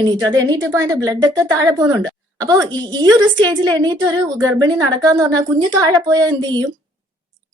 എണീറ്റു. അത് എണീറ്റപ്പോ അതിന്റെ ബ്ലഡ് ഒക്കെ താഴെ പോകുന്നുണ്ട്. അപ്പൊ ഈ- ഒരു സ്റ്റേജിൽ എണീറ്റ് ഒരു ഗർഭിണി നടക്കാന്ന് പറഞ്ഞാൽ കുഞ്ഞു താഴെ പോയാൽ എന്ത് ചെയ്യും?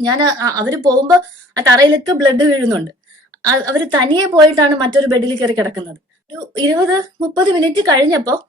ഞാൻ അവർ പോകുമ്പോ ആ തറയിലൊക്കെ ബ്ലഡ് വീഴുന്നുണ്ട്. അവർ തനിയെ പോയിട്ടാണ് മറ്റൊരു ബെഡിൽ കയറി കിടക്കുന്നത്. ഒരു ഇരുപത് മുപ്പത് മിനിറ്റ് കഴിഞ്ഞപ്പോ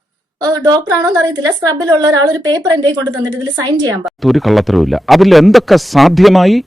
ഡോക്ടർ ആണോന്ന് അറിയത്തില്ല. സ്ക്രബിലുള്ള ഒരാൾ ഒരു പേപ്പർ എന്റെ കൊണ്ട് തന്നിട്ട് ഇതിൽ സൈൻ ചെയ്യാൻ പറഞ്ഞു. ഒരു കള്ളത്തരവില്ല അതിൽ എന്തൊക്കെ സാധ്യമായി?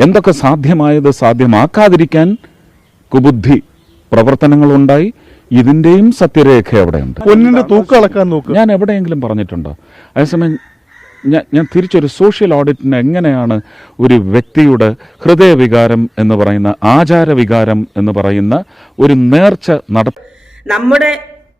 എന്തൊക്കെ സാധ്യമായത് സാധ്യമാക്കാതിരിക്കാൻ കുബുദ്ധി പ്രവർത്തനങ്ങളുണ്ടായി. ഇതിന്റെയും സത്യരേഖ അവിടെയുണ്ട് പൊന്നിന്റെ തൂക്കം അളക്കാൻ നോക്കുക ഞാൻ എവിടെയെങ്കിലും പറഞ്ഞിട്ടുണ്ടോ? അതേസമയം ഞാൻ ഞാൻ തിരിച്ചൊരു സോഷ്യൽ ഓഡിറ്റിന് എങ്ങനെയാണ് ഒരു വ്യക്തിയുടെ ഹൃദയവികാരം എന്ന് പറയുന്ന ആചാരവികാരം എന്ന് പറയുന്ന ഒരു നേർച്ച നട നമ്മുടെ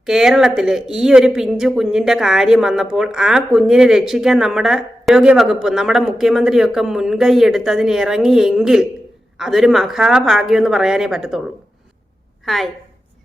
കേരളത്തിൽ ഈ ഒരു പിഞ്ചു കുഞ്ഞിന്റെ കാര്യം വന്നപ്പോൾ ആ കുഞ്ഞിനെ രക്ഷിക്കാൻ നമ്മുടെ ആരോഗ്യ വകുപ്പ് നമ്മുടെ മുഖ്യമന്ത്രിയൊക്കെ മുൻകൈ എടുത്തതിന് ഇറങ്ങിയെങ്കിൽ അതൊരു മഹാഭാഗ്യം എന്ന് പറയാനേ പറ്റത്തുള്ളൂ. ഹായ്.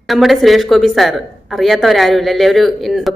നമ്മുടെ സുരേഷ് ഗോപി സാർ അറിയാത്തവരാരുമില്ല അല്ലെ? ഒരു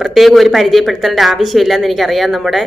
പ്രത്യേക ഒരു പരിചയപ്പെടുത്തേണ്ട ആവശ്യമില്ല എന്ന് എനിക്കറിയാം. നമ്മുടെ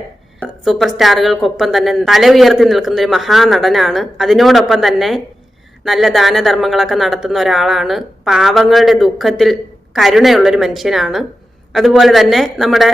സൂപ്പർ സ്റ്റാറുകൾക്കൊപ്പം തന്നെ തല ഉയർത്തി നിൽക്കുന്ന ഒരു മഹാനടനാണ്. അതിനോടൊപ്പം തന്നെ നല്ല ദാനധർമ്മങ്ങളൊക്കെ നടത്തുന്ന ഒരാളാണ്. പാവങ്ങളുടെ ദുഃഖത്തിൽ കരുണയുള്ളൊരു മനുഷ്യനാണ്. അതുപോലെ തന്നെ നമ്മുടെ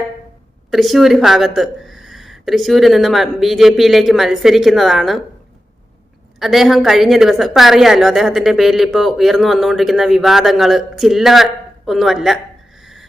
തൃശ്ശൂർ ഭാഗത്ത് തൃശ്ശൂരിൽ നിന്ന് ബി ജെ പിയിലേക്ക് മത്സരിക്കുന്നതാണ് അദ്ദേഹം കഴിഞ്ഞ ദിവസം ഇപ്പൊ അറിയാലോ അദ്ദേഹത്തിന്റെ പേരിൽ ഇപ്പോൾ ഉയർന്നു വന്നുകൊണ്ടിരിക്കുന്ന വിവാദങ്ങൾ ചില്ല ഒന്നുമല്ല.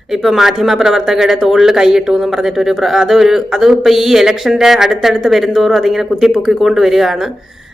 ഇപ്പൊ മാധ്യമ പ്രവർത്തകരുടെ തോളിൽ കൈയിട്ടു എന്നും പറഞ്ഞിട്ട് ഒരു അതൊരു അത് ഇപ്പൊ ഈ ഇലക്ഷന്റെ അടുത്തടുത്ത് വരുന്തോറും അതിങ്ങനെ കുത്തിപ്പൊക്കിക്കൊണ്ട് വരികയാണ്.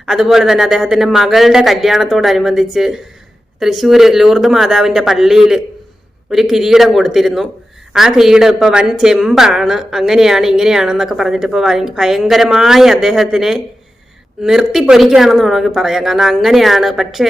അതുപോലെ തന്നെ അദ്ദേഹത്തിന്റെ മകളുടെ കല്യാണത്തോടനുബന്ധിച്ച് തൃശ്ശൂർ ലൂർദ് മാതാവിന്റെ പള്ളിയിൽ ഒരു കിരീടം കൊടുത്തിരുന്നു. ആ കിരീടം ഇപ്പൊ വൻ ചെമ്പാണ് അങ്ങനെയാണ് ഇങ്ങനെയാണെന്നൊക്കെ പറഞ്ഞിട്ട് ഇപ്പൊ ഭയ- ഭയങ്കരമായി അദ്ദേഹത്തിനെ നിർത്തിപ്പൊരിക്കുകയാണെന്ന് വേണമെങ്കിൽ പറയാം. കാരണം അങ്ങനെയാണ്. പക്ഷേ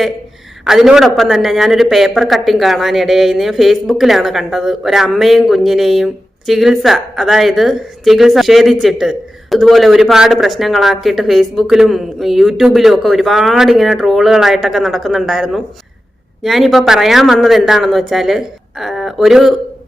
അതിനോടൊപ്പം തന്നെ ഞാനൊരു പേപ്പർ കട്ടിംഗ് കാണാനിടയായി. ഞാൻ ഫേസ്ബുക്കിലാണ് കണ്ടത്. ഒരമ്മയും കുഞ്ഞിനെയും ചികിത്സ അതായത് ചികിത്സ നിഷേധിച്ചിട്ട് ഇതുപോലെ ഒരുപാട് പ്രശ്നങ്ങളാക്കിയിട്ട് ഫേസ്ബുക്കിലും യൂട്യൂബിലും ഒക്കെ ഒരുപാട് ഇങ്ങനെ ട്രോളുകളായിട്ടൊക്കെ നടക്കുന്നുണ്ടായിരുന്നു. ഞാനിപ്പോൾ പറയാൻ വന്നത് എന്താണെന്ന് വെച്ചാൽ ഒരു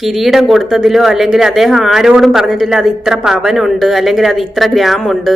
കിരീടം കൊടുത്തതിലോ അല്ലെങ്കിൽ അദ്ദേഹം ആരോടും പറഞ്ഞിട്ടില്ല അത് ഇത്ര പവനുണ്ട് അല്ലെങ്കിൽ അത് ഇത്ര ഗ്രാമുണ്ട്.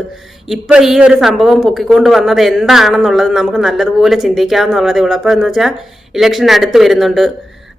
ഇപ്പൊ ഈ ഒരു സംഭവം പൊക്കിക്കൊണ്ട് വന്നത് എന്താണെന്നുള്ളത് നമുക്ക് നല്ലതുപോലെ ചിന്തിക്കാവുന്നുള്ളതേ ഉള്ളൂ. അപ്പൊ എന്ന് വെച്ചാൽ ഇലക്ഷൻ അടുത്ത് വരുന്നുണ്ട്.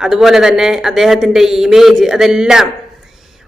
അതുപോലെ തന്നെ അദ്ദേഹത്തിന്റെ ഇമേജ് അതെല്ലാം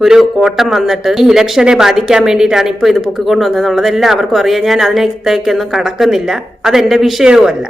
ഒരു കോട്ടം വന്നിട്ട് ഈ ഇലക്ഷനെ ബാധിക്കാൻ വേണ്ടിയിട്ടാണ് ഇപ്പോൾ ഇത് പൊക്കിക്കൊണ്ട് വന്നതെന്നുള്ളത് എല്ലാവർക്കും അറിയാം. ഞാൻ അതിനകത്തേക്കൊന്നും കടക്കുന്നില്ല. അതെന്റെ വിഷയവുമല്ല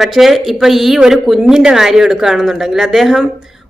പക്ഷേ ഇപ്പൊ ഈ ഒരു കുഞ്ഞിന്റെ കാര്യം എടുക്കുകയാണെന്നുണ്ടെങ്കിൽ അദ്ദേഹം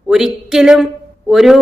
ഒരിക്കലും ഒരു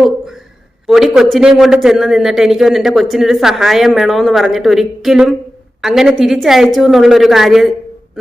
പൊടി കൊച്ചിനെയും കൊണ്ട് ചെന്ന് നിന്നിട്ട് എനിക്ക് എന്റെ കൊച്ചിനൊരു സഹായം വേണോന്ന് പറഞ്ഞിട്ട് ഒരിക്കലും അങ്ങനെ തിരിച്ചയച്ചു എന്നുള്ളൊരു കാര്യം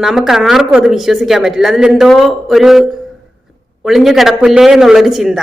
നമുക്ക് ആർക്കും അത് വിശ്വസിക്കാൻ പറ്റില്ല. അതിലെന്തോ ഒരു ഒളിഞ്ഞു കിടപ്പില്ലേ എന്നുള്ളൊരു ചിന്ത.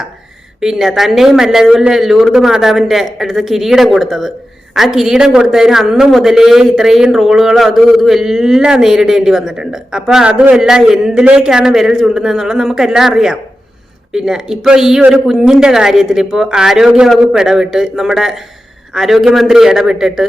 പിന്നെ തന്നെയുമല്ല അതുപോലെ ലൂർദ് മാതാവിന്റെ അടുത്ത് കിരീടം കൊടുത്തത്. ആ കിരീടം കൊടുത്തതിന് അന്ന് മുതലേ ഇത്രയും റോളുകളോ അതും ഇതും എല്ലാം നേരിടേണ്ടി വന്നിട്ടുണ്ട്. അപ്പൊ അതും എല്ലാം എന്തിലേക്കാണ് വിരൽ ചൂണ്ടുന്നതെന്നുള്ളത് നമുക്കെല്ലാം അറിയാം. പിന്നെ ഇപ്പൊ ഈ ഒരു കുഞ്ഞിന്റെ കാര്യത്തിൽ ഇപ്പോൾ ആരോഗ്യവകുപ്പ് ഇടപെട്ട് നമ്മുടെ ആരോഗ്യമന്ത്രി ഇടപെട്ടിട്ട്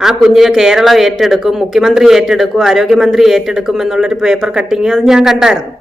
ആ കുഞ്ഞിനെ കേരളം ഏറ്റെടുക്കും മുഖ്യമന്ത്രി ഏറ്റെടുക്കും ആരോഗ്യമന്ത്രി ഏറ്റെടുക്കും എന്നുള്ളൊരു പേപ്പർ കട്ടിങ് അത് ഞാൻ കണ്ടായിരുന്നു.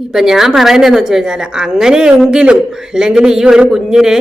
ഇപ്പൊ ഞാൻ പറയുന്നതെന്ന് വെച്ച് കഴിഞ്ഞാൽ അങ്ങനെയെങ്കിലും അല്ലെങ്കിൽ ഈ ഒരു കുഞ്ഞിനെ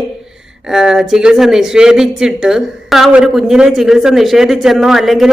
ചികിത്സ നിഷേധിച്ചിട്ട് ആ ഒരു കുഞ്ഞിനെ ചികിത്സ നിഷേധിച്ചെന്നോ അല്ലെങ്കിൽ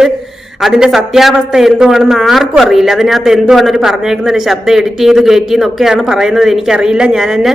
അതിന്റെ സത്യാവസ്ഥ എന്തുവാണെന്ന് ആർക്കും അറിയില്ല. അതിനകത്ത് എന്തുവാണ് ഒരു പറഞ്ഞേക്കുന്ന ശബ്ദം എഡിറ്റ് ചെയ്ത് കയറ്റി എന്നൊക്കെയാണ് പറയുന്നത്. എനിക്കറിയില്ല. ഞാൻ എന്നെ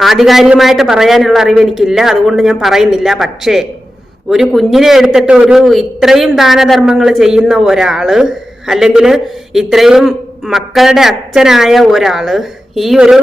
ആധികാരികമായിട്ട് പറയാനുള്ള അറിവ് എനിക്കില്ല. അതുകൊണ്ട് ഞാൻ പറയുന്നില്ല. പക്ഷേ ഒരു കുഞ്ഞിനെ എടുത്തിട്ട് ഒരു ഇത്രയും ദാനധർമ്മങ്ങൾ ചെയ്യുന്ന ഒരാൾ അല്ലെങ്കിൽ ഇത്രയും മക്കളുടെ അച്ഛനായ ഒരാൾ ഈ ഒരു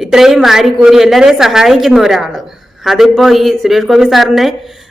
ഇത്രയും വാരിക്കൂരി എല്ലാരെയും സഹായിക്കുന്ന ഒരാൾ അതിപ്പോ ഈ സുരേഷ് ഗോപി സാറിനെ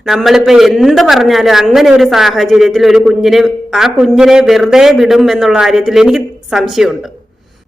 നമ്മളിപ്പോ എന്ത് പറഞ്ഞാലും അങ്ങനെ ഒരു സാഹചര്യത്തിൽ ഒരു കുഞ്ഞിനെ ആ കുഞ്ഞിനെ വെറുതെ വിടും എന്നുള്ള കാര്യത്തിൽ എനിക്ക് സംശയമുണ്ട്.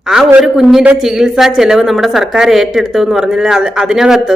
ആ ഒരു കുഞ്ഞിന്റെ ചികിത്സാ ചെലവ് നമ്മുടെ സർക്കാർ ഏറ്റെടുത്തു എന്ന് പറഞ്ഞാൽ അതിനകത്ത്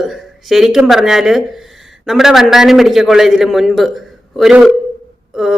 ശരിക്കും പറഞ്ഞാൽ നമ്മുടെ വണ്ടാനം മെഡിക്കൽ കോളേജിൽ മുൻപ് ഒരു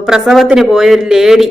പ്രസവത്തിന് പോയ ഒരു ലേഡി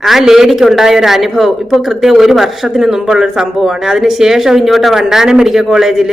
ആ ലേഡിക്ക് ഉണ്ടായ ഒരു അനുഭവം ഇപ്പോൾ കൃത്യം ഒരു വർഷത്തിന് മുമ്പുള്ള ഒരു സംഭവമാണ്. അതിനുശേഷം ഇങ്ങോട്ട് വണ്ടാനം മെഡിക്കൽ കോളേജിൽ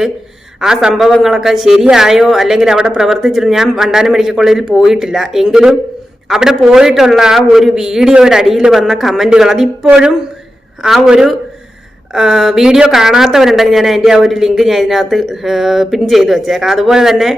ആ സംഭവങ്ങളൊക്കെ ശരിയായോ? അല്ലെങ്കിൽ അവിടെ പ്രവർത്തിച്ചിട്ട് ഞാൻ വണ്ടാനം മെഡിക്കൽ കോളേജിൽ പോയിട്ടില്ല. എങ്കിലും അവിടെ പോയിട്ടുള്ള ആ ഒരു വീഡിയോയുടെ അടിയിൽ വന്ന കമന്റുകൾ അതിപ്പോഴും ആ ഒരു വീഡിയോ കാണാത്തവരുണ്ടെങ്കിൽ ഞാൻ അതിന്റെ ആ ഒരു ലിങ്ക് ഞാൻ ഇതിനകത്ത് പിൻ ചെയ്ത് വെച്ചേക്കാം. അതുപോലെ തന്നെ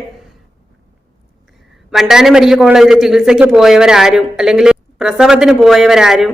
വണ്ടാനം മെഡിക്കൽ കോളേജിൽ ചികിത്സയ്ക്ക് പോയവരാരും അല്ലെങ്കിൽ പ്രസവത്തിന് പോയവരാരും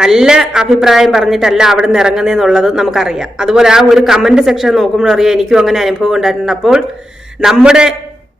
നല്ല അഭിപ്രായം പറഞ്ഞിട്ടല്ല അവിടെ നിന്ന് ഇറങ്ങുന്നതെന്നുള്ളത് നമുക്കറിയാം. അതുപോലെ ആ ഒരു കമന്റ് സെക്ഷൻ നോക്കുമ്പോൾ അറിയാം എനിക്കും അങ്ങനെ അനുഭവം ഉണ്ടായിട്ടുണ്ട്. അപ്പോൾ നമ്മുടെ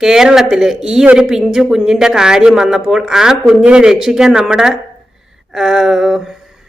കേരളത്തിൽ ഈ ഒരു പിഞ്ചു കുഞ്ഞിന്റെ കാര്യം വന്നപ്പോൾ ആ കുഞ്ഞിനെ രക്ഷിക്കാൻ നമ്മുടെ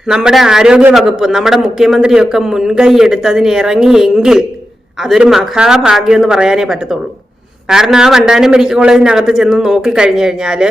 നമ്മുടെ ആരോഗ്യ വകുപ്പ് നമ്മുടെ മുഖ്യമന്ത്രിയൊക്കെ മുൻകൈ എടുത്തതിന് ഇറങ്ങിയെങ്കിൽ അതൊരു മഹാഭാഗ്യം എന്ന് പറയാനേ പറ്റത്തുള്ളൂ. കാരണം ആ വണ്ടാനം മെഡിക്കൽ കോളേജിനകത്ത് ചെന്ന് നോക്കിക്കഴിഞ്ഞു കഴിഞ്ഞാൽ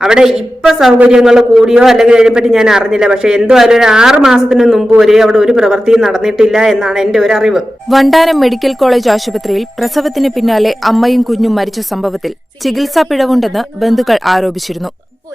അവിടെ ഇപ്പൊ സൗകര്യങ്ങൾ കൂടിയോ അല്ലെങ്കിൽ അതിനെപ്പറ്റി ഞാൻ അറിഞ്ഞില്ല. പക്ഷെ എന്തുമായാലും ഒരു ആറ് മാസത്തിന് മുമ്പ് വരെ അവിടെ ഒരു പ്രവൃത്തിയും നടന്നിട്ടില്ല എന്നാണ് എന്റെ ഒരു അറിവ്. വണ്ടാനം മെഡിക്കൽ കോളേജ് ആശുപത്രിയിൽ പ്രസവത്തിന് പിന്നാലെ അമ്മയും കുഞ്ഞും മരിച്ച സംഭവത്തിൽ ചികിത്സാ പിഴവുണ്ടെന്ന് ബന്ധുക്കൾ ആരോപിച്ചിരുന്നു.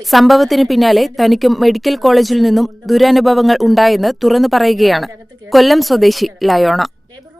സംഭവത്തിന് പിന്നാലെ തനിക്കും മെഡിക്കൽ കോളേജിൽ നിന്നും ദുരനുഭവങ്ങൾ ഉണ്ടായെന്ന് തുറന്നു പറയുകയാണ് കൊല്ലം സ്വദേശി ലയോണ.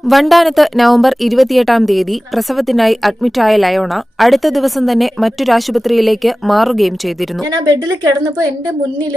വണ്ടാനത്ത് നവംബർ ഇരുപത്തിയെട്ടാം തീയതി പ്രസവത്തിനായി അഡ്മിറ്റായ ലയോണ അടുത്ത ദിവസം തന്നെ മറ്റൊരാശുപത്രിയിലേക്ക് മാറുകയും ചെയ്തിരുന്നു. ഞാൻ ആ ബെഡിൽ കിടന്നപ്പോൾ എന്റെ മുന്നിൽ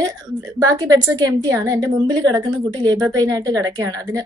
ബാക്കി ബെഡ്സ് ഒക്കെ എം ആണ്. എന്റെ മുമ്പിൽ കിടക്കുന്ന കുട്ടി ലേബർ പെയിൻ ആയിട്ട് കിടക്കുകയാണ്. അതിന്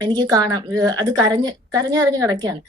എനിക്ക് കാണാം. അത് കരഞ്ഞ് കരഞ്ഞറിഞ്ഞ് കിടക്കുകയാണ്.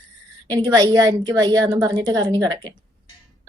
എനിക്ക് വയ്യ എനിക്ക് വയ്യ എന്നും പറഞ്ഞിട്ട് കരഞ്ഞ് കിടക്കാൻ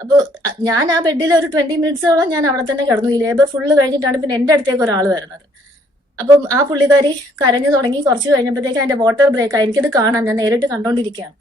അപ്പോൾ ഞാൻ ആ ബെഡിൽ ഒരു ട്വന്റി മിനിറ്റ്സോളം ഞാൻ അവിടെ തന്നെ കിടന്നു. ഈ ലേബർ ഫുള്ള് കഴിഞ്ഞിട്ടാണ് പിന്നെ എന്റെ അടുത്തേക്ക് ഒരാൾ വരുന്നത്. അപ്പം ആ പുള്ളിക്കാരി കരഞ്ഞു തുടങ്ങി കുറച്ച് കഴിഞ്ഞപ്പോഴത്തേക്ക് അതിന്റെ വാട്ടർ ബ്രേക്ക് ആയി. എനിക്കത് കാണാം. ഞാൻ നേരിട്ട് കണ്ടോണ്ടിരിക്കുകയാണ്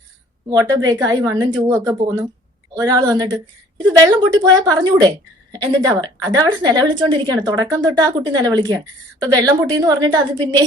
വാട്ടർ ബ്രേക്ക് ആയി വണ്ണും ചൂവും ഒക്കെ പോന്നു. ഒരാൾ വന്നിട്ട് ഇത് വെള്ളം പൊട്ടിപ്പോയാൽ പറഞ്ഞൂടെ? എന്നിട്ടാ പറയാം അതവിടെ നിലവിളിച്ചോണ്ടിരിക്കുകയാണ് തുടക്കം തൊട്ട് ആ കുട്ടി നിലവിളിക്കുകയാണ്. അപ്പൊ വെള്ളം പൊട്ടി എന്ന് പറഞ്ഞിട്ട് അത് പിന്നെ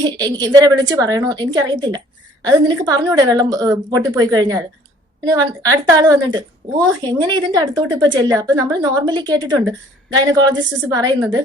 ഇവരെ വിളിച്ച് പറയണോ? എനിക്കറിയത്തില്ല. അത് നിനക്ക് പറഞ്ഞൂടെ വെള്ളം പൊട്ടിപ്പോയി കഴിഞ്ഞാൽ? പിന്നെ അടുത്ത ആൾ വന്നിട്ട് ഓ എങ്ങനെ ഇതിന്റെ അടുത്തോട്ട് ഇപ്പൊ ചെല്ലുക? അപ്പൊ നമ്മൾ നോർമലി കേട്ടിട്ടുണ്ട് ഗൈനക്കോളജിസ്റ്റ്സ് പറയുന്നത്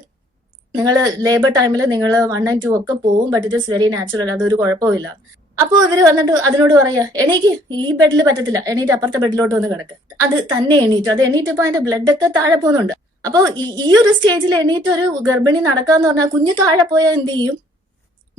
നിങ്ങൾ ലേബർ ടൈമിൽ നിങ്ങൾ വൺ ആൻഡ് ടു ഒക്കെ പോവും but it is very natural അതൊരു കുഴപ്പമില്ല അപ്പൊ ഇവർ വന്നിട്ട് അതിനോട് പറയാ എണീക്ക് ഈ ബെഡിൽ പറ്റത്തില്ല എണീറ്റ് അപ്പുറത്തെ ബെഡിലോട്ട് വന്ന് കിടക്ക്. അത് തന്നെ എണീറ്റു അത് എണീറ്റപ്പോ അതിന്റെ ബ്ലഡ് ഒക്കെ താഴെ പോകുന്നുണ്ട്. അപ്പൊ ഈ- ഒരു സ്റ്റേജിൽ എണീറ്റ് ഒരു ഗർഭിണി നടക്കാന്ന് പറഞ്ഞാൽ കുഞ്ഞു താഴെ പോയാൽ എന്ത് ചെയ്യും?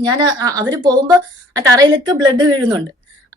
ഞാൻ അവർ പോകുമ്പോ ആ തറയിലൊക്കെ ബ്ലഡ് വീഴുന്നുണ്ട്.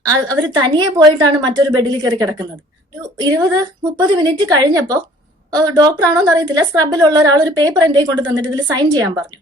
അവർ തനിയെ പോയിട്ടാണ് മറ്റൊരു ബെഡിൽ കയറി കിടക്കുന്നത്. ഒരു ഇരുപത് മുപ്പത് മിനിറ്റ് കഴിഞ്ഞപ്പോ ഡോക്ടർ ആണോ എന്ന് അറിയത്തില്ല. സ്ക്രബിലുള്ള ഒരാൾ ഒരു പേപ്പർ എന്റെ കൊണ്ട് തന്നിട്ട് ഇതിൽ സൈൻ ചെയ്യാൻ പറഞ്ഞു.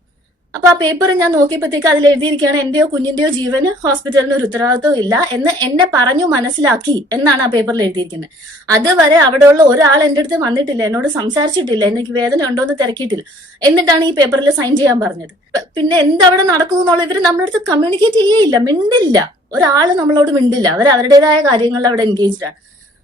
അപ്പൊ ആ പേപ്പർ ഞാൻ നോക്കിയപ്പോഴത്തേക്ക് അതിൽ എഴുതിയിരിക്കുകയാണ് എന്റെയോ കുഞ്ഞിന്റെയോ ജീവന് ഹോസ്പിറ്റലിന് ഒരു ഉത്തരവാദിത്വം ഇല്ല എന്ന് എന്നെ പറഞ്ഞു മനസ്സിലാക്കി എന്നാണ് ആ പേപ്പറിൽ എഴുതിയിരിക്കുന്നത്. അതുവരെ അവിടെയുള്ള ഒരാൾ എന്റെ അടുത്ത് വന്നിട്ടില്ല എന്നോട് സംസാരിച്ചിട്ടില്ല എനിക്ക് വേദന ഉണ്ടോ എന്ന് തിരക്കിയിട്ടില്ല എന്നിട്ടാണ് ഈ പേപ്പറിൽ സൈൻ ചെയ്യാൻ പറഞ്ഞത്. പിന്നെ എന്തവിടെ നടക്കുന്നു എന്നുള്ള ഇവർ നമ്മുടെ അടുത്ത് കമ്മ്യൂണിക്കേറ്റ് ചെയ്യേയില്ല മിണ്ടില്ല. ഒരാൾ നമ്മളോട് മിണ്ടില്ല അവർ അവരുടേതായ കാര്യങ്ങളിൽ അവിടെ എൻഗേജ്ഡ് ആണ്.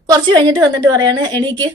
കുറച്ച് കഴിഞ്ഞിട്ട് വന്നിട്ട് പറയാണ് എനിക്ക്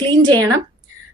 ക്ലീൻ ചെയ്യണം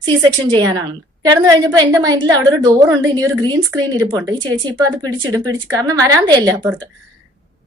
സി സെക്ഷൻ ചെയ്യാനാണെന്ന് കിടന്നു കഴിഞ്ഞപ്പോൾ എന്റെ മൈൻഡിൽ അവിടെ ഒരു ഡോർ ഉണ്ട് ഇനി ഒരു ഗ്രീൻ സ്ക്രീൻ ഇരിപ്പുണ്ട്. ഈ ചേച്ചി ഇപ്പൊ അത് പിടിച്ചിടും പിടിച്ച് കാരണം വരാന്തയല്ലേ അപ്പുറത്ത്.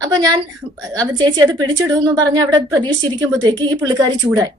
അപ്പൊ ഞാൻ അത് ചേച്ചി അത് പിടിച്ചിടും എന്ന് പറഞ്ഞ് അവിടെ പ്രതീക്ഷിച്ചിരിക്കുമ്പോഴത്തേക്ക് ഈ പുള്ളിക്കാരി ചൂടായി.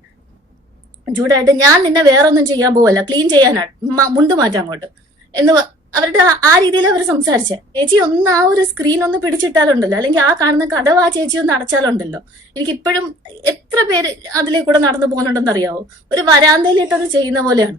ചൂടായിട്ട് ഞാൻ നിന്നെ വേറെ ഒന്നും ചെയ്യാൻ പോവല്ല ക്ലീൻ ചെയ്യാനാണ് മുണ്ട് മാറ്റാൻ അങ്ങോട്ട്. എന്ന് അവരുടെ ആ- രീതിയിൽ അവർ സംസാരിച്ചെ. ചേച്ചി ഒന്ന് ആ ഒരു സ്ക്രീൻ ഒന്ന് പിടിച്ചിട്ടാലുണ്ടല്ലോ. അല്ലെങ്കിൽ ആ കാണുന്ന കഥ ആ ചേച്ചി ഒന്ന് അടച്ചാലുണ്ടല്ലോ. എനിക്ക് ഇപ്പോഴും എത്ര പേര് അതിലേ കൂടെ നടന്നു പോകുന്നുണ്ടെന്ന് അറിയാവോ? ഒരു വരാന്തയിലിട്ടത് ചെയ്യുന്ന പോലെയാണ്.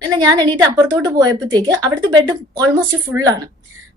പിന്നെ ഞാൻ എണീറ്റ് അപ്പുറത്തോട്ട് പോയപ്പോഴത്തേക്ക് അവിടുത്തെ ബെഡ് ഓൾമോസ്റ്റ് ഫുള്ളാണ്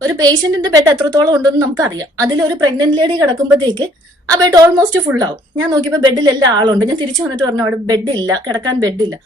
ഒരു പേഷ്യന്റിന്റെ ബെഡ് എത്രത്തോളം ഉണ്ടെന്ന് നമുക്കറിയാം. അതിലൊരു പ്രഗ്നന്റ് ലേഡി കിടക്കുമ്പോഴത്തേക്ക് ആ ബെഡ് ഓൾമോസ്റ്റ് ഫുൾ ആവും. ഞാൻ നോക്കിയപ്പോൾ ബെഡിൽ എല്ലാ ആളുണ്ട്. ഞാൻ തിരിച്ചു വന്നിട്ട് പറഞ്ഞു അവിടെ ബെഡ് ഇല്ല. കിടക്കാൻ ബെഡ് ഇല്ല.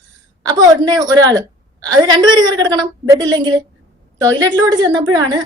അപ്പൊ ഉടനെ ഒരാൾ അത് രണ്ടുപേരും കയറി കിടക്കണം? ബെഡില്ലെങ്കിൽ ടോയ്ലറ്റിലോട്ട് ചെന്നപ്പോഴാണ്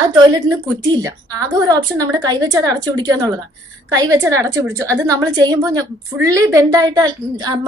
ആ ടോയ്ലറ്റിന് കുറ്റിയില്ല. ആകെ ഒരു ഓപ്ഷൻ നമ്മുടെ കൈവച്ച് അത് അടച്ചു പിടിക്കുക എന്നുള്ളതാണ്. കൈവച്ച് അത് അടച്ചു പിടിച്ചു. അത് നമ്മൾ ചെയ്യുമ്പോൾ ഫുള്ളി ബെൻഡായിട്ട്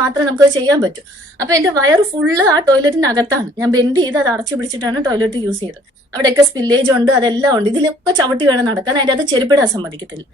മാത്രമേ നമുക്ക് ചെയ്യാൻ പറ്റൂ. അപ്പൊ എന്റെ വയർ ഫുള്ള് ആ ടോയ്ലറ്റിനകത്താണ് ഞാൻ ബെൻഡ് ചെയ്ത് അത് അടച്ചു പിടിച്ചിട്ടാണ് ടോയ്ലറ്റ് യൂസ് ചെയ്തത്. അവിടെയൊക്കെ സ്പില്ലേജ് ഉണ്ട് അതെല്ലാം ഉണ്ട്. ഇതിലൊക്കെ ചവിട്ടി വേണം നടക്കാൻ. അതിന്റെ അത് ചെരുപ്പിടാൻ സമ്മതിക്കത്തില്ല.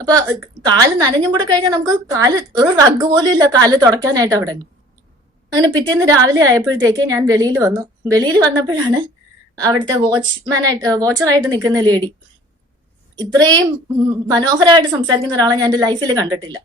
അപ്പൊ കാൽ നനഞ്ഞും കൂടെ കഴിഞ്ഞാൽ നമുക്ക് കാൽ ഒരു റഗ് പോലും ഇല്ല കാൽ തുടയ്ക്കാനായിട്ട് അവിടെ. അങ്ങനെ പിറ്റേന്ന് രാവിലെ ആയപ്പോഴത്തേക്ക് ഞാൻ വെളിയിൽ വന്നു. വെളിയിൽ വന്നപ്പോഴാണ് അവിടുത്തെ വാച്ച്മാനായിട്ട് വാച്ചറായിട്ട് നിൽക്കുന്ന ലേഡി ഇത്രയും മനോഹരമായിട്ട് സംസാരിക്കുന്ന ഒരാളെ ഞാൻ എന്റെ ലൈഫിൽ കണ്ടിട്ടില്ല.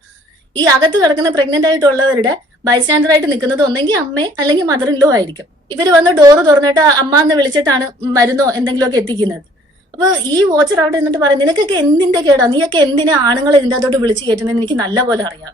ഈ അകത്ത് കിടക്കുന്ന പ്രഗ്നന്റ് ആയിട്ടുള്ളവരുടെ ബൈസ്റ്റാൻഡർ ആയിട്ട് നിൽക്കുന്നത് ഒന്നെങ്കിൽ അമ്മേ അല്ലെങ്കിൽ മദർ ഇൻ ലോ ആയിരിക്കും. ഇവർ വന്ന് ഡോറ് തുറന്നിട്ട് അമ്മ എന്ന് വിളിച്ചിട്ടാണ് മരുന്നോ എന്തെങ്കിലുമൊക്കെ എത്തിക്കുന്നത്. അപ്പൊ ഈ വാച്ചർ അവിടെ നിന്നിട്ട് പറയും നിനക്കൊക്കെ എന്തിന്റെ കേടാ? നീയൊക്കെ എന്തിനാ ആണുങ്ങളെ ഇതിന്റെ അകത്തോട്ട് വിളിച്ച് കയറ്റുന്നത് എനിക്ക് നല്ല പോലെ അറിയാം.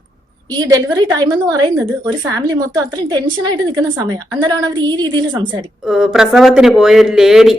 ഈ ഡെലിവറി ടൈം എന്ന് പറയുന്നത് ഒരു ഫാമിലി മൊത്തം അത്രയും ടെൻഷനായിട്ട് നിൽക്കുന്ന സമയം. അന്നേരമാണ് അവർ ഈ രീതിയിൽ സംസാരിക്കും. പ്രസവത്തിന് പോയ ഒരു ലേഡി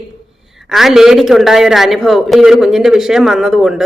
ആ ലേഡിക്ക് ഉണ്ടായ ഒരു അനുഭവം ഈ ഒരു കുഞ്ഞിന്റെ വിഷയം വന്നതുകൊണ്ട്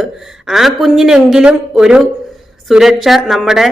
ആ കുഞ്ഞിനെങ്കിലും ഒരു സുരക്ഷ നമ്മുടെ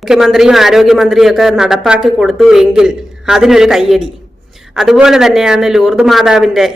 മുഖ്യമന്ത്രിയും ആരോഗ്യമന്ത്രിയും ഒക്കെ നടപ്പാക്കി കൊടുത്തു എങ്കിൽ അതിനൊരു കയ്യടി. അതുപോലെ തന്നെയാണ് ലൂർദ് മാതാവിന്റെ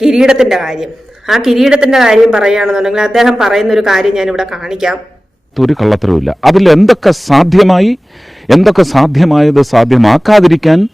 കിരീടത്തിന്റെ കാര്യം. ആ കിരീടത്തിന്റെ കാര്യം പറയുകയാണെന്നുണ്ടെങ്കിൽ അദ്ദേഹം പറയുന്ന ഒരു കാര്യം ഞാനിവിടെ കാണിക്കാം. ഒരു കള്ളത്തരവുമില്ല. അതിൽ എന്തൊക്കെ സാധ്യമായി എന്തൊക്കെ സാധ്യമായത് സാധ്യമാക്കാതിരിക്കാൻ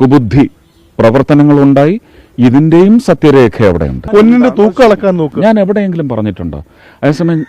കുബുദ്ധി പ്രവർത്തനങ്ങളുണ്ടായി. ഇതിന്റെയും സത്യരേഖ അവിടെയുണ്ട്. പൊന്നിന്റെ തൂക്കം അളക്കാൻ നോക്കുക ഞാൻ എവിടെയെങ്കിലും പറഞ്ഞിട്ടുണ്ടോ? അതേസമയം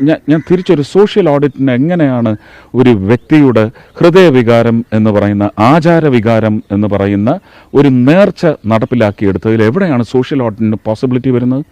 ഞാൻ ഞാൻ തിരിച്ചൊരു സോഷ്യൽ ഓഡിറ്റിന് എങ്ങനെയാണ് ഒരു വ്യക്തിയുടെ ഹൃദയവികാരം എന്ന് പറയുന്ന ആചാരവികാരം എന്ന് പറയുന്ന ഒരു നേർച്ച നടപ്പിലാക്കിയെടുത്തതിൽ എവിടെയാണ് സോഷ്യൽ ഓഡിറ്റിന് പോസിബിലിറ്റി വരുന്നത്?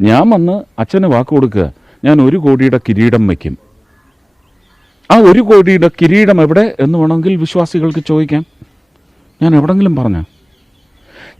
ഞാൻ വന്ന് അച്ഛന് വാക്ക് കൊടുക്കുക. ഞാൻ ഒരു കോടിയുടെ കിരീടം വയ്ക്കും. ആ ഒരു കോടിയുടെ കിരീടം എവിടെ എന്ന് വേണമെങ്കിൽ വിശ്വാസികൾക്ക് ചോദിക്കാം. ഞാൻ എവിടെങ്കിലും പറഞ്ഞ?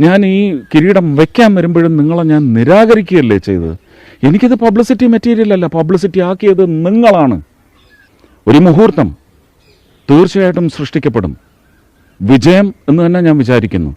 ഞാൻ ഈ കിരീടം വയ്ക്കാൻ വരുമ്പോഴും നിങ്ങളെ ഞാൻ നിരാകരിക്കുകയല്ലേ ചെയ്തത്? എനിക്കിത് പബ്ലിസിറ്റി മെറ്റീരിയൽ അല്ല. പബ്ലിസിറ്റി ആക്കിയത് നിങ്ങളാണ്. ഒരു മുഹൂർത്തം തീർച്ചയായിട്ടും സൃഷ്ടിക്കപ്പെടും. വിജയം എന്ന് തന്നെ ഞാൻ വിചാരിക്കുന്നു.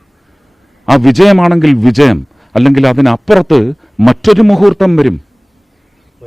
ആ വിജയമാണെങ്കിൽ വിജയം അല്ലെങ്കിൽ അതിനപ്പുറത്ത് മറ്റൊരു മുഹൂർത്തം വരും.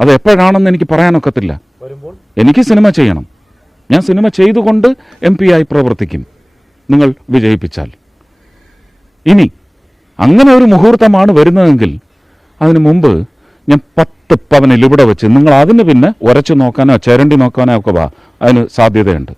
അത് എപ്പോഴാണെന്ന് എനിക്ക് പറയാനൊക്കത്തില്ല. എനിക്ക് സിനിമ ചെയ്യണം. ഞാൻ സിനിമ ചെയ്തുകൊണ്ട് എം പി ആയി പ്രവർത്തിക്കും. നിങ്ങൾ വിജയിപ്പിച്ചാൽ. ഇനി അങ്ങനെ ഒരു മുഹൂർത്തമാണ് വരുന്നതെങ്കിൽ അതിനു മുമ്പ് ഞാൻ പത്ത് പവനിൽ ഇവിടെ വെച്ച് നിങ്ങൾ അതിന് പിന്നെ ഉരച്ചു നോക്കാനോ ചേരണ്ടി നോക്കാനോ ഒക്കെ വാ. അതിന് സാധ്യതയുണ്ട്.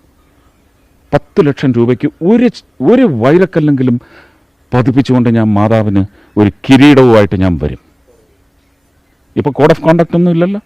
പത്ത് ലക്ഷം രൂപയ്ക്ക് ഒരു ഒരു വൈരക്കല്ലെങ്കിലും പതിപ്പിച്ചുകൊണ്ട് ഞാൻ മാതാവിന് ഒരു കിരീടവുമായിട്ട് ഞാൻ വരും. ഇപ്പോൾ കോഡ് ഓഫ് കോണ്ടക്റ്റ് ഒന്നും ഇല്ലല്ലോ.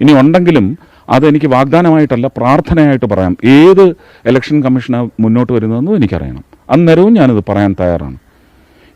ഇനി ഉണ്ടെങ്കിലും അതെനിക്ക് വാഗ്ദാനമായിട്ടല്ല പ്രാർത്ഥനയായിട്ട് പറയാം. ഏത് ഇലക്ഷൻ കമ്മീഷന് മുന്നോട്ട് വരുന്നതെന്നും എനിക്കറിയണം. അന്നേരവും ഞാനിത് പറയാൻ തയ്യാറാണ്.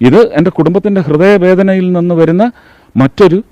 ഇത് എന്റെ കുടുംബത്തിന്റെ ഹൃദയവേദനയിൽ നിന്ന് വരുന്ന മറ്റൊരു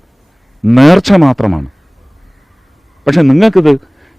നേർച്ച മാത്രമാണ്. പക്ഷെ നിങ്ങൾക്കിത്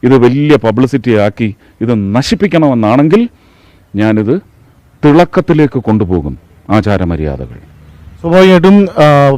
ഇത് വലിയ പബ്ലിസിറ്റി ആക്കി ഇത് നശിപ്പിക്കണമെന്നാണെങ്കിൽ ഞാനിത് തിളക്കത്തിലേക്ക് കൊണ്ടുപോകും. ആചാരമര്യാദകൾ. സ്വാഭാവികമായിട്ടും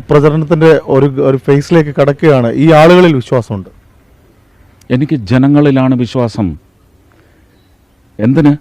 പ്രചരണത്തിന്റെ ഒരു ഒരു ഫേസിലേക്ക് കടക്കുകയാണ്. ഈ ആളുകളിൽ വിശ്വാസമുണ്ട്. എനിക്ക് ജനങ്ങളിലാണ് വിശ്വാസം. എന്തിന്?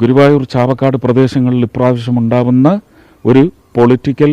ഗുരുവായൂർ ചാവക്കാട് പ്രദേശങ്ങളിൽ ഇപ്രാവശ്യം ഉണ്ടാവുന്ന ഒരു പൊളിറ്റിക്കൽ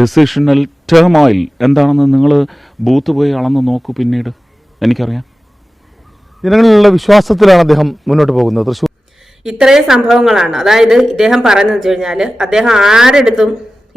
ഡിസിഷണൽ ഓയിൽ എന്താണെന്ന് നിങ്ങൾ ബൂത്ത് പോയി അളന്ന് നോക്കൂ പിന്നീട്. എനിക്കറിയാം. ജനങ്ങളിലുള്ള വിശ്വാസത്തിലാണ് അദ്ദേഹം മുന്നോട്ട് പോകുന്നത്. തൃശ്ശൂർ ഇത്രയും സംഭവങ്ങളാണ്. അതായത് ഇദ്ദേഹം പറയുന്നത് വെച്ച് കഴിഞ്ഞാൽ അദ്ദേഹം ആരെടുത്തും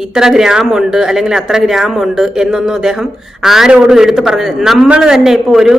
ഇത്ര ഗ്രാമുണ്ട് അല്ലെങ്കിൽ അത്ര ഗ്രാമുണ്ട് എന്നൊന്നും അദ്ദേഹം ആരോടും എടുത്തു പറഞ്ഞ നമ്മൾ തന്നെ ഇപ്പോൾ ഒരു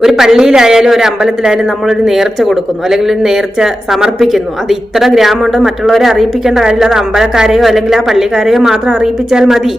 ഒരു പള്ളിയിലായാലും ഒരു അമ്പലത്തിലായാലും നമ്മളൊരു നേർച്ച കൊടുക്കുന്നു അല്ലെങ്കിൽ ഒരു നേർച്ച സമർപ്പിക്കുന്നു. അത് ഇത്ര ഗ്രാമുണ്ട് മറ്റുള്ളവരെ അറിയിപ്പിക്കേണ്ട കാര്യമില്ല. അത് അമ്പലക്കാരെയോ അല്ലെങ്കിൽ ആ പള്ളിക്കാരെയോ മാത്രം അറിയിപ്പിച്ചാൽ മതി.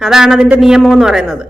അതാണ് അതിന്റെ നിയമം എന്ന് പറയുന്നത്.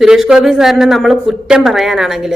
സുരേഷ് ഗോപി സാറിനെ നമ്മൾ കുറ്റം പറയാനാണെങ്കിൽ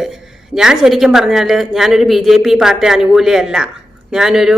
ഞാൻ ശരിക്കും പറഞ്ഞാൽ ഞാനൊരു ബി ജെ പി പാർട്ടി അനുകൂലിയല്ല ഞാനൊരു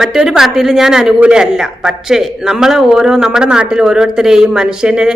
മറ്റൊരു പാർട്ടിയിൽ ഞാൻ അനുകൂലമല്ല പക്ഷേ നമ്മളെ ഓരോ നമ്മുടെ നാട്ടിൽ ഓരോരുത്തരെയും മനുഷ്യനെ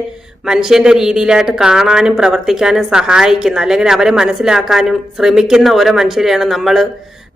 മനുഷ്യന്റെ രീതിയിലായിട്ട് കാണാനും പ്രവർത്തിക്കാനും സഹായിക്കുന്ന അല്ലെങ്കിൽ അവരെ മനസ്സിലാക്കാനും ശ്രമിക്കുന്ന ഓരോ മനുഷ്യരെയാണ് നമ്മൾ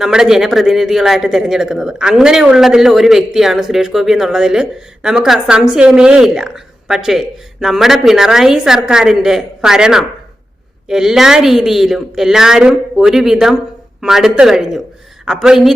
നമ്മുടെ ജനപ്രതിനിധികളായിട്ട് തിരഞ്ഞെടുക്കുന്നത്. അങ്ങനെയുള്ളതിൽ ഒരു വ്യക്തിയാണ് സുരേഷ് ഗോപി എന്നുള്ളതിൽ നമുക്ക് സംശയമേ ഇല്ല. പക്ഷേ നമ്മുടെ പിണറായി സർക്കാരിന്റെ ഭരണം എല്ലാ രീതിയിലും എല്ലാവരും ഒരുവിധം മടുത്തു കഴിഞ്ഞു. അപ്പോൾ ഇനി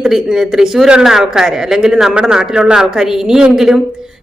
തൃശ്ശൂരുള്ള ആൾക്കാർ അല്ലെങ്കിൽ നമ്മുടെ നാട്ടിലുള്ള ആൾക്കാർ ഇനിയെങ്കിലും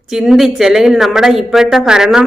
ചിന്തിച്ച് അല്ലെങ്കിൽ നമ്മുടെ ഇപ്പോഴത്തെ ഭരണം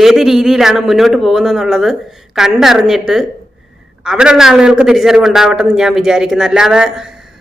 ഏത് രീതിയിലാണ് മുന്നോട്ട് പോകുന്നതെന്നുള്ളത് കണ്ടറിഞ്ഞിട്ട് അവിടെയുള്ള ആളുകൾക്ക് തിരിച്ചറിവുണ്ടാവട്ടെ എന്ന് ഞാൻ വിചാരിക്കുന്നു. അല്ലാതെ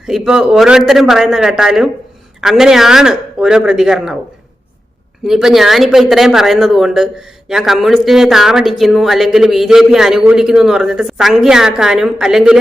ഇപ്പോൾ ഓരോരുത്തരും പറയുന്ന കേട്ടാലും അങ്ങനെയാണ് ഓരോ പ്രതികരണവും. ഇനിയിപ്പോ ഞാനിപ്പോ ഇത്രയും പറയുന്നത് കൊണ്ട് ഞാൻ കമ്മ്യൂണിസ്റ്റിനെ താറടിക്കുന്നു അല്ലെങ്കിൽ ബി ജെ പി അനുകൂലിക്കുന്നു എന്ന് പറഞ്ഞിട്ട് സംഖ്യ ആക്കാനും അല്ലെങ്കിൽ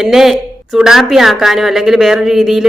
എന്നെ സുഡാപ്പി ആക്കാനോ അല്ലെങ്കിൽ വേറൊരു രീതിയിൽ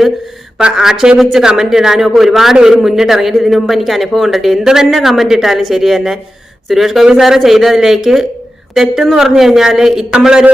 ആക്ഷേപിച്ച് കമന്റ് ഇടാനോ ഒക്കെ ഒരുപാട് പേര് മുന്നിട്ട് ഇറങ്ങിയിട്ട് ഇതിനു മുമ്പ് എനിക്ക് അനുഭവം ഉണ്ടല്ലോ. എന്ത് തന്നെ കമന്റ് ഇട്ടാലും ശരി തന്നെ. സുരേഷ് ഗോപി സാറ് ചെയ്തതിലേക്ക് തെറ്റെന്ന് പറഞ്ഞു കഴിഞ്ഞാൽ നമ്മളൊരു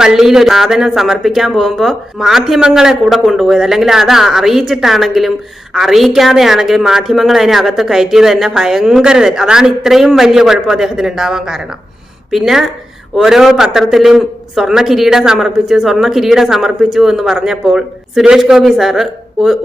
പള്ളിയിൽ ഒരു സാധനം സമർപ്പിക്കാൻ പോകുമ്പോൾ മാധ്യമങ്ങളെ കൂടെ കൊണ്ടുപോയത് അല്ലെങ്കിൽ അത് അറിയിച്ചിട്ടാണെങ്കിലും അറിയിക്കാതെ ആണെങ്കിലും മാധ്യമങ്ങൾ അതിനകത്ത് കയറ്റിയത് തന്നെ ഭയങ്കര അതാണ് ഇത്രയും വലിയ കുഴപ്പം അദ്ദേഹത്തിന് ഉണ്ടാവാൻ കാരണം. പിന്നെ ഓരോ പത്രത്തിലും സ്വർണ കിരീടം സമർപ്പിച്ചു സ്വർണ കിരീടം സമർപ്പിച്ചു എന്ന് പറഞ്ഞപ്പോൾ സുരേഷ് ഗോപി സാറ്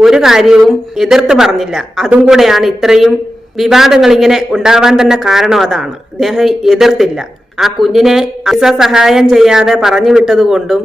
ഒരു കാര്യവും എതിർത്ത് പറഞ്ഞില്ല. അതും കൂടെയാണ് ഇത്രയും വിവാദങ്ങൾ ഇങ്ങനെ ഉണ്ടാവാൻ തന്നെ കാരണം അതാണ്. അദ്ദേഹം എതിർത്തില്ല. ആ കുഞ്ഞിനെ ചികിത്സാ സഹായം ചെയ്യാതെ പറഞ്ഞു വിട്ടതുകൊണ്ടും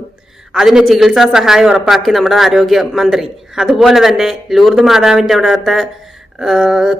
അതിന് ചികിത്സാ സഹായം ഉറപ്പാക്കി നമ്മുടെ ആരോഗ്യ മന്ത്രി. അതുപോലെ തന്നെ ലൂർദ് മാതാവിന്റെ അവിടുത്തെ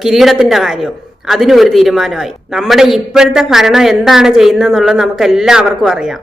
കിരീടത്തിന്റെ കാര്യം. അതിനും ഒരു തീരുമാനമായി. നമ്മുടെ ഇപ്പോഴത്തെ ഭരണം എന്താണ് ചെയ്യുന്നതെന്നുള്ളത് നമുക്ക് എല്ലാവർക്കും അറിയാം.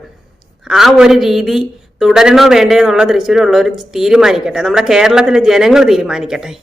ആ ഒരു രീതി തുടരണോ വേണ്ടേ എന്നുള്ള തൃശ്ശൂരുള്ളവർ തീരുമാനിക്കട്ടെ. നമ്മുടെ കേരളത്തിലെ ജനങ്ങൾ തീരുമാനിക്കട്ടെ.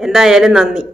എന്തായാലും നന്ദി.